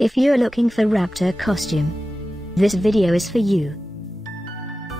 If you're looking for raptor costume, this video is for you.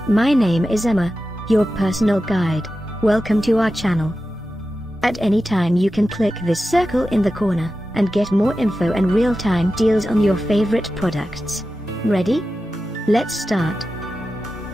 My name is Emma, your personal guide. Welcome to our channel. At any time you can click this circle in the corner, and get more info and real-time deals on your favorite products. Ready? Let's start.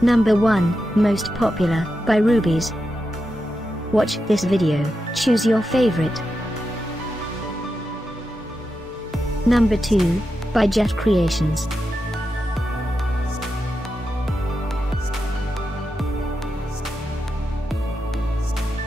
Number 1, Most Popular, by Rubie's. Watch this video, choose your favorite. Number 2, by Jet Creations.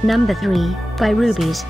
Number 3, by Rubie's.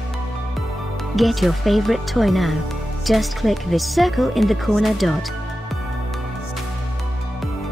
Get your favorite toy now. Just click this circle in the corner dot.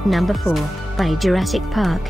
Number 4, by Jurassic Park.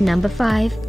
Number 5,